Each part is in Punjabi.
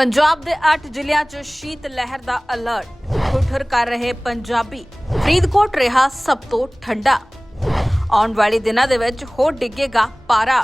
ਪੰਜਾਬ ਦੇ 8 ਜ਼ਿਲ੍ਹਿਆਂ 'ਚ ਸ਼ੀਤ ਲਹਿਰ ਦਾ ਅਲਰਟ। ਠੁਠਰ ਕਰ ਰਹੇ ਪੰਜਾਬੀ। ਫਰੀਦਕੋਟ ਰਿਹਾ ਸਭ ਤੋਂ ਠੰਡਾ। ਆਉਣ ਵਾਲੇ ਦਿਨਾਂ ਦੇ ਵਿੱਚ ਹੋਰ ਡਿੱਗੇਗਾ ਪਾਰਾ।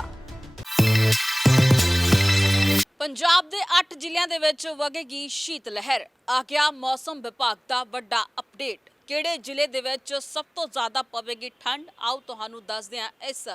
ਪੰਜਾਬ ਦੇ 8 ਜ਼ਿਲ੍ਹਿਆਂ ਦੇ ਵਿੱਚ ਵਗੇਗੀ ਸ਼ੀਤ ਲਹਿਰ। ਆ ਗਿਆ ਮੌਸਮ ਵਿਭਾਗ ਦਾ ਵੱਡਾ ਅਪਡੇਟ। ਕਿਹੜੇ ਜ਼ਿਲ੍ਹੇ ਦੇ ਵਿੱਚ ਸਭ ਤੋਂ ਜ਼ਿਆਦਾ ਪਵੇਗੀ ਠੰਡ? ਆਓ ਤੁਹਾਨੂੰ ਦੱਸਦੇ ਹਾਂ ਇਸ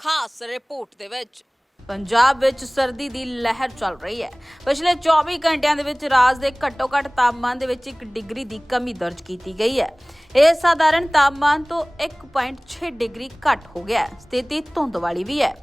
ਖਾਸ ਰਿਪੋਰਟ ਦੇ ਵਿੱਚ। ਪੰਜਾਬ ਵਿੱਚ ਸਰਦੀ ਦੀ ਲਹਿਰ ਚੱਲ ਰਹੀ ਹੈ। ਪਿਛਲੇ 24 ਘੰਟਿਆਂ ਦੇ ਵਿੱਚ ਰਾਜ ਦੇ ਘੱਟੋ-ਘੱਟ ਤਾਪਮਾਨ ਦੇ ਵਿੱਚ 1 ਡਿਗਰੀ ਦੀ ਕਮੀ ਦਰਜ ਕੀਤੀ ਗਈ ਹੈ। ਇਹ ਸਾਧਾਰਨ ਤਾਪਮਾਨ ਤੋਂ 1.6 ਡਿਗਰੀ ਘੱਟ ਹੋ ਗਿਆ ਹੈ। ਸਥਿਤੀ ਧੁੰਦ ਵਾਲੀ ਵੀ ਹੈ।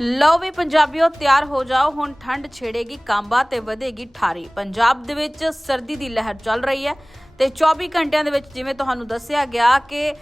ਲਓ ਵੀ ਪੰਜਾਬੀਓ, ਤਿਆਰ ਹੋ ਜਾਓ। ਹੁਣ ਠੰਡ ਛੇੜੇਗੀ ਕਾਂਬਾ ਤੇ ਵਧੇਗੀ ਠਾਰੀ। ਪੰਜਾਬ ਦੇ ਵਿੱਚ ਸਰਦੀ ਦੀ ਲਹਿਰ ਚੱਲ ਰਹੀ ਹੈ ਤੇ 24 ਘੰਟਿਆਂ ਦੇ ਵਿੱਚ ਜਿਵੇਂ ਤੁਹਾਨੂੰ ਦੱਸਿਆ ਗਿਆ ਕਿ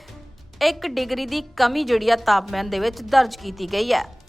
1 ਡਿਗਰੀ ਦੀ ਕਮੀ ਜਿਹੜੀ ਆ ਤਾਪਮਾਨ ਦੇ ਵਿੱਚ ਦਰਜ ਕੀਤੀ ਗਈ ਹੈ।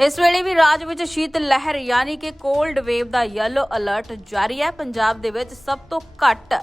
ਇਸ ਵੇਲੇ ਵੀ ਰਾਜ ਵਿੱਚ ਸ਼ੀਤ ਲਹਿਰ, ਯਾਨੀ ਕਿ ਕੋਲਡ ਵੇਵ ਦਾ ਯੈਲੋ ਅਲਰਟ ਜਾਰੀ ਹੈ। ਪੰਜਾਬ ਦੇ ਵਿੱਚ ਸਭ ਤੋਂ ਘੱਟ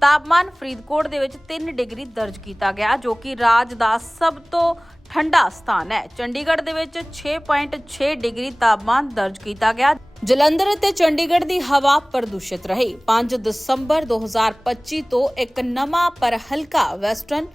ਤਾਪਮਾਨ ਫਰੀਦਕੋਟ ਦੇ ਵਿੱਚ 3 ਡਿਗਰੀ ਦਰਜ ਕੀਤਾ ਗਿਆ, ਜੋ ਕਿ ਰਾਜ ਦਾ ਸਭ ਤੋਂ ਠੰਡਾ ਸਥਾਨ ਹੈ। ਚੰਡੀਗੜ੍ਹ ਦੇ ਵਿੱਚ 6.6 ਡਿਗਰੀ ਤਾਪਮਾਨ ਦਰਜ ਕੀਤਾ ਗਿਆ। ਜਲੰਧਰ ਅਤੇ ਚੰਡੀਗੜ੍ਹ ਦੀ ਹਵਾ ਪ੍ਰਦੂਸ਼ਿਤ ਰਹੀ। 5 ਦਸੰਬਰ 2025 ਤੋਂ ਇੱਕ ਨਵਾਂ ਪਰ ਹਲਕਾ ਵੈਸਟਰਨ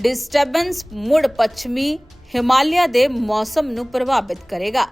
ਡਿਸਟਰਬੈਂਸ ਮੁੜ ਪੱਛਮੀ ਹਿਮਾਲਿਆ ਦੇ ਮੌਸਮ ਨੂੰ ਪ੍ਰਭਾਵਿਤ ਕਰੇਗਾ।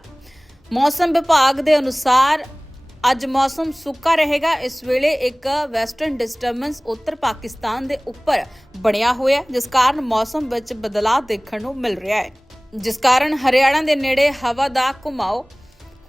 ਮੌਸਮ ਵਿਭਾਗ ਦੇ ਅਨੁਸਾਰ ਅੱਜ ਮੌਸਮ ਸੁੱਕਾ ਰਹੇਗਾ। ਇਸ ਵੇਲੇ ਇੱਕ ਵੈਸਟਰਨ ਡਿਸਟਰਬੈਂਸ ਉੱਤਰ ਪਾਕਿਸਤਾਨ ਦੇ ਉੱਪਰ ਬਣਿਆ ਹੋਇਆ ਜਿਸ ਕਾਰਨ ਮੌਸਮ ਵਿੱਚ ਬਦਲਾਅ ਦੇਖਣ ਨੂੰ ਮਿਲ ਰਿਹਾ ਹੈ। ਜਿਸ ਕਾਰਨ ਹਰਿਆਣਾ ਦੇ ਨੇੜੇ ਹਵਾ ਦਾ ਘੁਮਾਓ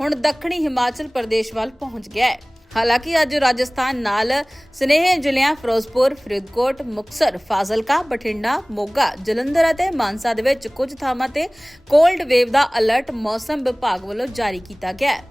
ਹੁਣ ਦੱਖਣੀ ਹਿਮਾਚਲ ਪ੍ਰਦੇਸ਼ ਵੱਲ ਪਹੁੰਚ ਗਿਆ ਹੈ। ਹਾਲਾਂਕਿ ਅੱਜ ਰਾਜਸਥਾਨ ਨਾਲ ਸਨੇਹ ਜ਼ਿਲ੍ਹਿਆਂ ਫਿਰੋਜ਼ਪੁਰ, ਫਰੀਦਕੋਟ, ਮੁਕਸਰ, ਫਾਜ਼ਿਲਕਾ, ਬਠਿੰਡਾ, ਮੋਗਾ, ਜਲੰਧਰ ਅਤੇ ਮਾਨਸਾ ਦੇ ਵਿੱਚ ਕੁਝ ਥਾਵਾਂ ਤੇ ਕੋਲਡ ਵੇਵ ਦਾ ਅਲਰਟ ਮੌਸਮ ਵਿਭਾਗ ਵੱਲੋਂ ਜਾਰੀ ਕੀਤਾ ਗਿਆ ਹੈ।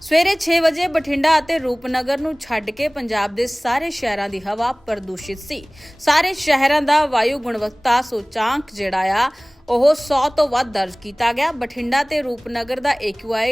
ਸਵੇਰੇ 6 ਵਜੇ ਬਠਿੰਡਾ ਅਤੇ ਰੂਪਨਗਰ ਨੂੰ ਛੱਡ ਕੇ ਪੰਜਾਬ ਦੇ ਸਾਰੇ ਸ਼ਹਿਰਾਂ ਦੀ ਹਵਾ ਪ੍ਰਦੂਸ਼ਿਤ ਸੀ। ਸਾਰੇ ਸ਼ਹਿਰਾਂ ਦਾ ਵਾਯੂ ਗੁਣਵੱਤਾ ਸੂਚਾਂਕ ਜਿਹੜਾ ਆ, ਉਹ 100 ਤੋਂ ਵੱਧ ਦਰਜ ਕੀਤਾ ਗਿਆ। ਬਠਿੰਡਾ ਤੇ ਰੂਪਨਗਰ ਦਾ AQI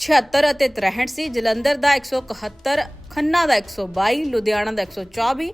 76 ਅਤੇ 63 ਸੀ। ਜਲੰਧਰ ਦਾ 171 ਖੰਨਾ ਦਾ 122 ਲੁਧਿਆਣਾ ਦਾ 124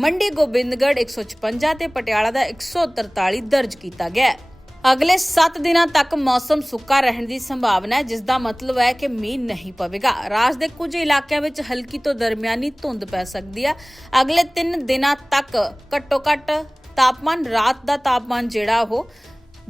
ਮੰਡੀ ਗੋਬਿੰਦਗੜ੍ਹ 156 ਤੇ ਪਟਿਆਲਾ ਦਾ 143 ਦਰਜ ਕੀਤਾ ਗਿਆ। ਅਗਲੇ 7 ਦਿਨਾਂ ਤੱਕ ਮੌਸਮ ਸੁੱਕਾ ਰਹਿਣ ਦੀ ਸੰਭਾਵਨਾ ਹੈ, ਜਿਸ ਦਾ ਮਤਲਬ ਹੈ ਕਿ ਮੀਂਹ ਨਹੀਂ ਪਵੇਗਾ। ਰਾਜ ਦੇ ਕੁਝ ਇਲਾਕਿਆਂ ਵਿੱਚ ਹਲਕੀ ਤੋਂ ਦਰਮਿਆਨੀ ਧੁੰਦ ਪੈ ਸਕਦੀ ਹੈ ਅਗਲੇ 3 ਦਿਨਾਂ ਤੱਕ ਘੱਟੋ-ਘੱਟ ਤਾਪਮਾਨ, ਰਾਤ ਦਾ ਤਾਪਮਾਨ ਜਿਹੜਾ ਉਹ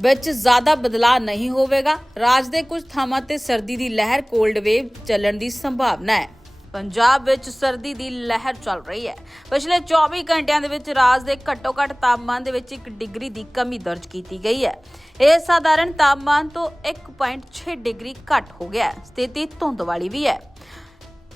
ਵਿੱਚ ਜ਼ਿਆਦਾ ਬਦਲਾਅ ਨਹੀਂ ਹੋਵੇਗਾ। ਰਾਜ ਦੇ ਕੁਝ ਥਾਵਾਂ ਤੇ ਸਰਦੀ ਦੀ ਲਹਿਰ ਕੋਲਡ ਵੇਵ ਚੱਲਣ ਦੀ ਸੰਭਾਵਨਾ ਹੈ। ਪੰਜਾਬ ਵਿੱਚ ਸਰਦੀ ਦੀ ਲਹਿਰ ਚੱਲ ਰਹੀ ਹੈ। ਪਿਛਲੇ 24 ਘੰਟਿਆਂ ਦੇ ਵਿੱਚ ਰਾਜ ਦੇ ਘੱਟੋ-ਘੱਟ ਤਾਪਮਾਨ ਦੇ ਵਿੱਚ 1 ਡਿਗਰੀ ਦੀ ਕਮੀ ਦਰਜ ਕੀਤੀ ਗਈ ਹੈ। ਇਹ ਸਾਧਾਰਨ ਤਾਪਮਾਨ ਤੋਂ 1.6 ਡਿਗਰੀ ਘੱਟ ਹੋ ਗਿਆ ਹੈ। ਸਥਿਤੀ ਧੁੰਦ ਵਾਲੀ ਵੀ ਹੈ।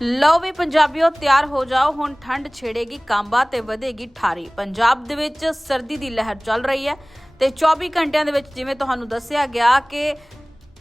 ਲਓ ਵੀ ਪੰਜਾਬੀਓ, ਤਿਆਰ ਹੋ ਜਾਓ। ਹੁਣ ਠੰਡ ਛੇੜੇਗੀ ਕਾਂਬਾ ਤੇ ਵਧੇਗੀ ਠਾਰੀ। ਪੰਜਾਬ ਦੇ ਵਿੱਚ ਸਰਦੀ ਦੀ ਲਹਿਰ ਚੱਲ ਰਹੀ ਹੈ ਤੇ 24 ਘੰਟਿਆਂ ਦੇ ਵਿੱਚ ਜਿਵੇਂ ਤੁਹਾਨੂੰ ਦੱਸਿਆ ਗਿਆ ਕਿ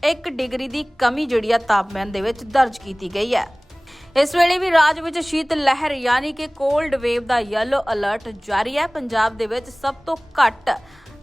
1 ਡਿਗਰੀ ਦੀ ਕਮੀ ਜਿਹੜੀ ਆ ਤਾਪਮਾਨ ਦੇ ਵਿੱਚ ਦਰਜ ਕੀਤੀ ਗਈ ਹੈ। ਇਸ ਵੇਲੇ ਵੀ ਰਾਜ ਵਿੱਚ ਸ਼ੀਤ ਲਹਿਰ, ਯਾਨੀ ਕਿ ਕੋਲਡ ਵੇਵ ਦਾ ਯੈਲੋ ਅਲਰਟ ਜਾਰੀ ਹੈ। ਪੰਜਾਬ ਦੇ ਵਿੱਚ ਸਭ ਤੋਂ ਘੱਟ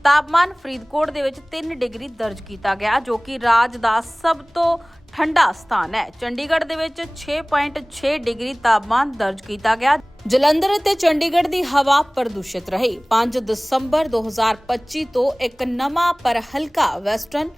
ਤਾਪਮਾਨ ਫਰੀਦਕੋਟ ਦੇ ਵਿੱਚ 3 ਡਿਗਰੀ ਦਰਜ ਕੀਤਾ ਗਿਆ, ਜੋ ਕਿ ਰਾਜ ਦਾ ਸਭ ਤੋਂ ਠੰਡਾ ਸਥਾਨ ਹੈ। ਚੰਡੀਗੜ੍ਹ ਦੇ ਵਿੱਚ 6.6 ਡਿਗਰੀ ਤਾਪਮਾਨ ਦਰਜ ਕੀਤਾ ਗਿਆ। ਜਲੰਧਰ ਅਤੇ ਚੰਡੀਗੜ੍ਹ ਦੀ ਹਵਾ ਪ੍ਰਦੂਸ਼ਿਤ ਰਹੀ। 5 ਦਸੰਬਰ 2025 ਤੋਂ ਇੱਕ ਨਵਾਂ ਪਰ ਹਲਕਾ ਵੈਸਟਰਨ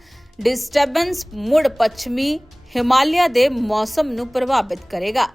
ਡਿਸਟਰਬੈਂਸ ਮੁੜ ਪੱਛਮੀ ਹਿਮਾਲਿਆ ਦੇ ਮੌਸਮ ਨੂੰ ਪ੍ਰਭਾਵਿਤ ਕਰੇਗਾ।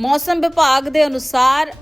ਮੌਸਮ ਵਿਭਾਗ ਦੇ ਅਨੁਸਾਰ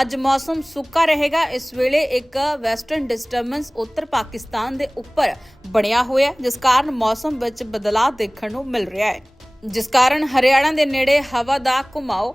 ਅੱਜ ਮੌਸਮ ਸੁੱਕਾ ਰਹੇਗਾ। ਇਸ ਵੇਲੇ ਇੱਕ ਵੈਸਟਰਨ ਡਿਸਟਰਬੈਂਸ ਉੱਤਰ ਪਾਕਿਸਤਾਨ ਦੇ ਉੱਪਰ ਬਣਿਆ ਹੋਇਆ ਹੈ, ਜਿਸ ਕਾਰਨ ਮੌਸਮ ਵਿੱਚ ਬਦਲਾਅ ਦੇਖਣ ਨੂੰ ਮਿਲ ਰਿਹਾ ਹੈ। ਜਿਸ ਕਾਰਨ ਹਰਿਆਣਾ ਦੇ ਨੇੜੇ ਹਵਾ ਦਾ ਘੁਮਾਓ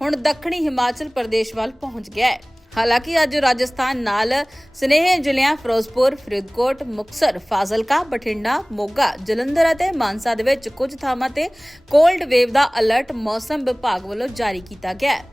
ਹੁਣ ਦੱਖਣੀ ਹਿਮਾਚਲ ਪ੍ਰਦੇਸ਼ ਵੱਲ ਪਹੁੰਚ ਗਿਆ ਹੈ। ਹਾਲਾਂਕਿ ਅੱਜ ਰਾਜਸਥਾਨ ਨਾਲ ਸਨੇਹ ਜ਼ਿਲ੍ਹਿਆਂ ਫਿਰੋਜ਼ਪੁਰ, ਫਰੀਦਕੋਟ, ਮੁਕਸਰ, ਫਾਜ਼ਿਲਕਾ, ਬਠਿੰਡਾ, ਮੋਗਾ, ਜਲੰਧਰ ਅਤੇ ਮਾਨਸਾ ਦੇ ਵਿੱਚ ਕੁਝ ਥਾਵਾਂ ਤੇ ਕੋਲਡ ਵੇਵ ਦਾ ਅਲਰਟ ਮੌਸਮ ਵਿਭਾਗ ਵੱਲੋਂ ਜਾਰੀ ਕੀਤਾ ਗਿਆ ਹੈ।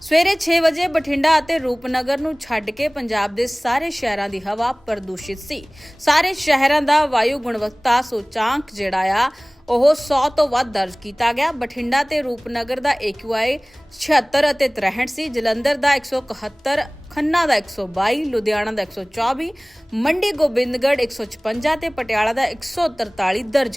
ਸਵੇਰੇ 6 ਵਜੇ ਬਠਿੰਡਾ ਅਤੇ ਰੂਪਨਗਰ ਨੂੰ ਛੱਡ ਕੇ ਪੰਜਾਬ ਦੇ ਸਾਰੇ ਸ਼ਹਿਰਾਂ ਦੀ ਹਵਾ ਪ੍ਰਦੂਸ਼ਿਤ ਸੀ। ਸਾਰੇ ਸ਼ਹਿਰਾਂ ਦਾ ਵਾਯੂ ਗੁਣਵੱਤਾ ਸੂਚਾਂਕ ਜਿਹੜਾ ਆ ਉਹ 100 ਤੋਂ ਵੱਧ ਦਰਜ ਕੀਤਾ ਗਿਆ। ਬਠਿੰਡਾ ਤੇ ਰੂਪਨਗਰ ਦਾ AQI 76 ਅਤੇ 63 ਸੀ। ਜਲੰਧਰ ਦਾ 171 ਖੰਨਾ ਦਾ 122 ਲੁਧਿਆਣਾ ਦਾ 124 ਮੰਡੀ ਗੋਬਿੰਦਗੜ੍ਹ 156 ਤੇ ਪਟਿਆਲਾ ਦਾ 143 ਦਰਜ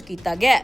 ਕੀਤਾ ਗਿਆ।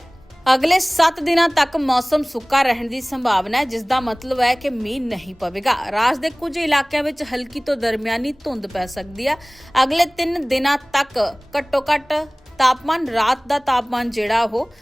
ਅਗਲੇ 7 ਦਿਨਾਂ ਤੱਕ ਮੌਸਮ ਸੁੱਕਾ ਰਹਿਣ ਦੀ ਸੰਭਾਵਨਾ ਹੈ ਜਿਸ ਦਾ ਮਤਲਬ ਹੈ ਕਿ ਮੀਂਹ ਨਹੀਂ ਪਵੇਗਾ। ਰਾਜ ਦੇ ਕੁਝ ਇਲਾਕਿਆਂ ਵਿੱਚ ਹਲਕੀ ਤੋਂ ਦਰਮਿਆਨੀ ਧੁੰਦ ਪੈ ਸਕਦੀ ਹੈ। ਅਗਲੇ 3 ਦਿਨਾਂ ਤੱਕ ਘੱਟੋ-ਘੱਟ ਤਾਪਮਾਨ, ਰਾਤ ਦਾ ਤਾਪਮਾਨ ਜਿਹੜਾ ਉਹ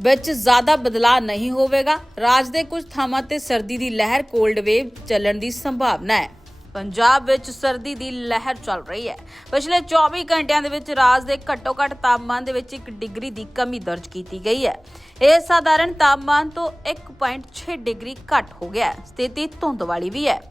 ਵਿੱਚ ਜ਼ਿਆਦਾ ਬਦਲਾਅ ਨਹੀਂ ਹੋਵੇਗਾ। ਰਾਜ ਦੇ ਕੁਝ ਥਾਵਾਂ ਤੇ ਸਰਦੀ ਦੀ ਲਹਿਰ ਕੋਲਡ ਵੇਵ ਚੱਲਣ ਦੀ ਸੰਭਾਵਨਾ ਹੈ। ਪੰਜਾਬ ਵਿੱਚ ਸਰਦੀ ਦੀ ਲਹਿਰ ਚੱਲ ਰਹੀ ਹੈ। ਪਿਛਲੇ 24 ਘੰਟਿਆਂ ਦੇ ਵਿੱਚ ਰਾਜ ਦੇ ਘੱਟੋ-ਘੱਟ ਤਾਪਮਾਨ ਦੇ ਵਿੱਚ 1 ਡਿਗਰੀ ਦੀ ਕਮੀ ਦਰਜ ਕੀਤੀ ਗਈ ਹੈ। ਇਹ ਸਾਧਾਰਨ ਤਾਪਮਾਨ ਤੋਂ 1.6 ਡਿਗਰੀ ਘੱਟ ਹੋ ਗਿਆ ਸਥਿਤੀ ਧੁੰਦ ਵਾਲੀ ਵੀ ਹੈ।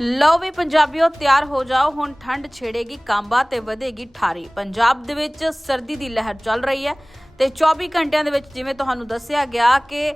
ਲਓ ਵੀ ਪੰਜਾਬੀਓ, ਤਿਆਰ ਹੋ ਜਾਓ। ਹੁਣ ਠੰਡ ਛੇੜੇਗੀ, ਕਾਂਬਾ ਤੇ ਵਧੇਗੀ ਠਾਰੀ। ਪੰਜਾਬ ਦੇ ਵਿੱਚ ਸਰਦੀ ਦੀ ਲਹਿਰ ਚੱਲ ਰਹੀ ਹੈ। ਤੇ 24 ਘੰਟਿਆਂ ਦੇ ਵਿੱਚ ਜਿਵੇਂ ਤੁਹਾਨੂੰ ਦੱਸਿਆ ਗਿਆ ਕਿ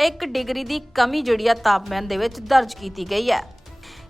1 ਡਿਗਰੀ ਦੀ ਕਮੀ ਜਿਹੜੀ ਆ ਤਾਪਮਾਨ ਦੇ ਵਿੱਚ ਦਰਜ ਕੀਤੀ ਗਈ ਹੈ।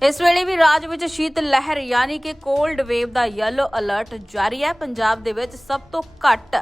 ਇਸ ਵੇਲੇ ਵੀ ਰਾਜ ਵਿੱਚ ਸ਼ੀਤ ਲਹਿਰ ਯਾਨੀ ਕਿ ਕੋਲਡ ਵੇਵ ਦਾ ਯੈਲੋ ਅਲਰਟ ਜਾਰੀ ਹੈ। ਪੰਜਾਬ ਦੇ ਵਿੱਚ ਸਭ ਤੋਂ ਘੱਟ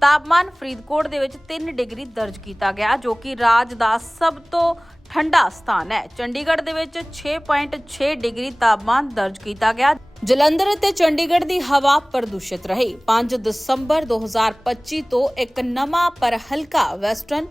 ਤਾਪਮਾਨ ਫਰੀਦਕੋਟ ਦੇ ਵਿੱਚ 3 ਡਿਗਰੀ ਦਰਜ ਕੀਤਾ ਗਿਆ, ਜੋ ਕਿ ਰਾਜ ਦਾ ਸਭ ਤੋਂ ਠੰਡਾ ਸਥਾਨ ਹੈ। ਚੰਡੀਗੜ੍ਹ ਦੇ ਵਿੱਚ 6.6 ਡਿਗਰੀ ਤਾਪਮਾਨ ਦਰਜ ਕੀਤਾ ਗਿਆ। ਜਲੰਧਰ ਅਤੇ ਚੰਡੀਗੜ੍ਹ ਦੀ ਹਵਾ ਪ੍ਰਦੂਸ਼ਿਤ ਰਹੀ। 5 ਦਸੰਬਰ 2025 ਤੋਂ ਇੱਕ ਨਵਾਂ ਪਰ ਹਲਕਾ ਵੈਸਟਰਨ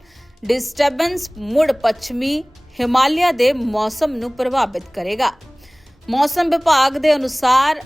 ਡਿਸਟਰਬੈਂਸ ਮੁੜ ਪੱਛਮੀ ਹਿਮਾਲਿਆ ਦੇ ਮੌਸਮ ਨੂੰ ਪ੍ਰਭਾਵਿਤ ਕਰੇਗਾ। ਮੌਸਮ ਵਿਭਾਗ ਦੇ ਅਨੁਸਾਰ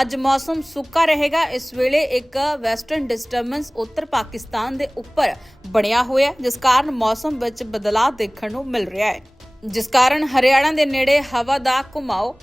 ਅੱਜ ਮੌਸਮ ਸੁੱਕਾ ਰਹੇਗਾ। ਇਸ ਵੇਲੇ ਇੱਕ ਵੈਸਟਰਨ ਡਿਸਟਰਬੈਂਸ ਉੱਤਰ ਪਾਕਿਸਤਾਨ ਦੇ ਉੱਪਰ ਬਣਿਆ ਹੋਇਆ ਜਿਸ ਕਾਰਨ ਮੌਸਮ ਵਿੱਚ ਬਦਲਾਅ ਦੇਖਣ ਨੂੰ ਮਿਲ ਰਿਹਾ ਹੈ। ਜਿਸ ਕਾਰਨ ਹਰਿਆਣਾ ਦੇ ਨੇੜੇ ਹਵਾ ਦਾ ਘੁਮਾਓ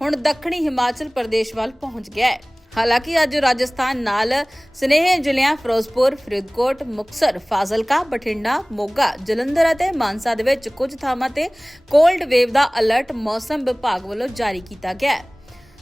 ਹੁਣ ਦੱਖਣੀ ਹਿਮਾਚਲ ਪ੍ਰਦੇਸ਼ ਵੱਲ ਪਹੁੰਚ ਗਿਆ ਹੈ। ਹਾਲਾਂਕਿ ਅੱਜ ਰਾਜਸਥਾਨ ਨਾਲ ਸਨੇਹ ਜ਼ਿਲ੍ਹਿਆਂ ਫਿਰੋਜ਼ਪੁਰ, ਫਰੀਦਕੋਟ ਮੁਕਸਰ ਫਾਜ਼ਿਲਕਾ, ਬਠਿੰਡਾ, ਮੋਗਾ, ਜਲੰਧਰ ਅਤੇ ਮਾਨਸਾ ਦੇ ਵਿੱਚ ਕੁਝ ਥਾਵਾਂ ਤੇ ਕੋਲਡ ਵੇਵ ਦਾ ਅਲਰਟ ਮੌਸਮ ਵਿਭਾਗ ਵੱਲੋਂ ਜਾਰੀ ਕੀਤਾ ਗਿਆ ਹੈ।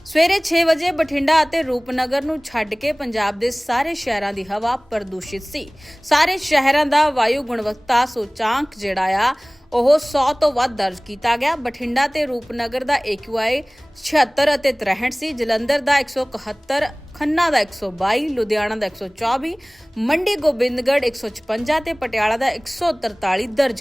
ਸਵੇਰੇ 6 ਵਜੇ ਬਠਿੰਡਾ ਅਤੇ ਰੂਪਨਗਰ ਨੂੰ ਛੱਡ ਕੇ ਪੰਜਾਬ ਦੇ ਸਾਰੇ ਸ਼ਹਿਰਾਂ ਦੀ ਹਵਾ ਪ੍ਰਦੂਸ਼ਿਤ ਸੀ। ਸਾਰੇ ਸ਼ਹਿਰਾਂ ਦਾ ਵਾਯੂ ਗੁਣਵੱਤਾ ਸੂਚਾਂਕ ਜਿਹੜਾ ਆ ਉਹ 100 ਤੋਂ ਵੱਧ ਦਰਜ ਕੀਤਾ ਗਿਆ। ਬਠਿੰਡਾ ਤੇ ਰੂਪਨਗਰ ਦਾ AQI 76 ਅਤੇ 63 ਸੀ। ਜਲੰਧਰ ਦਾ 171 ਖੰਨਾ ਦਾ 122 ਲੁਧਿਆਣਾ ਦਾ 124 ਮੰਡੀ ਗੋਬਿੰਦਗੜ੍ਹ 156 ਤੇ ਪਟਿਆਲਾ ਦਾ 143 ਦਰਜ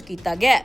ਕੀਤਾ ਗਿਆ। ਹੈ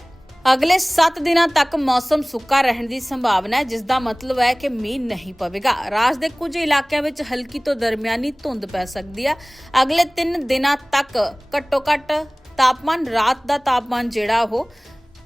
ਅਗਲੇ 7 ਦਿਨਾਂ ਤੱਕ ਮੌਸਮ ਸੁੱਕਾ ਰਹਿਣ ਦੀ ਸੰਭਾਵਨਾ ਹੈ ਜਿਸ ਦਾ ਮਤਲਬ ਹੈ ਕਿ ਮੀਂਹ ਨਹੀਂ ਪਵੇਗਾ। ਰਾਜ ਦੇ ਕੁਝ ਇਲਾਕਿਆਂ ਵਿੱਚ ਹਲਕੀ ਤੋਂ ਦਰਮਿਆਨੀ ਧੁੰਦ ਪੈ ਸਕਦੀ ਹੈ। ਅਗਲੇ 3 ਦਿਨਾਂ ਤੱਕ ਘੱਟੋ-ਘੱਟ ਤਾਪਮਾਨ, ਰਾਤ ਦਾ ਤਾਪਮਾਨ ਜਿਹੜਾ ਉਹ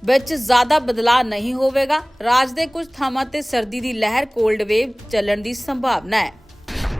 ਵਿੱਚ ਜ਼ਿਆਦਾ ਬਦਲਾਅ ਨਹੀਂ ਹੋਵੇਗਾ। ਰਾਜ ਦੇ ਕੁਝ ਥਾਵਾਂ ਤੇ ਸਰਦੀ ਦੀ ਲਹਿਰ ਕੋਲਡ ਵੇਵ ਚੱਲਣ ਦੀ ਸੰਭਾਵਨਾ ਹੈ।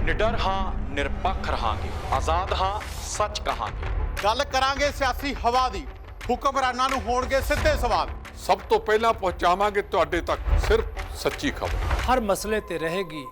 ਨਿਡਰ ਹਾਂ ਨਿਰਪੱਖ ਰਹਾਂਗੇ। ਆਜ਼ਾਦ ਹਾਂ ਸੱਚ ਕਹਾਂਗੇ। ਗੱਲ ਕਰਾਂਗੇ ਸਿਆਸੀ ਹਵਾ ਦੀ। ਹੁਕਮਰਾਨਾਂ ਨੂੰ ਹੋਣਗੇ ਸਿੱਧੇ ਸਵਾਲ। ਸਭ ਤੋਂ ਪਹਿਲਾਂ ਪਹੁੰਚਾਵਾਂਗੇ ਤੁਹਾਡੇ ਤੱਕ ਸਿਰਫ ਸੱਚੀ ਖਬਰ। ਹਰ ਮਸਲੇ ਤੇ ਰਹੇਗੀ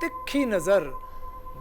ਤਿੱਖੀ ਨਜ਼ਰ।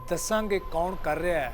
ਦੱਸਾਂਗੇ ਕੌਣ ਕਰ ਰਿਹਾ ਹੈ।